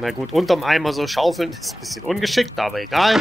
Na gut, unterm Eimer so schaufeln ist ein bisschen ungeschickt, aber egal.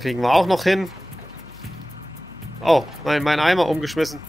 Kriegen wir auch noch hin. Oh, mein, mein Eimer umgeschmissen.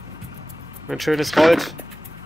Mein schönes Gold.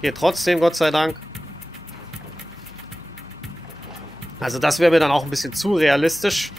Geht trotzdem, Gott sei Dank. Also das wäre mir dann auch ein bisschen zu realistisch.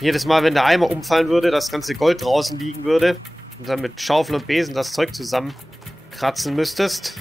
Jedes Mal, wenn der Eimer umfallen würde, das ganze Gold draußen liegen würde und dann mit Schaufel und Besen das Zeug zusammenkratzen müsstest.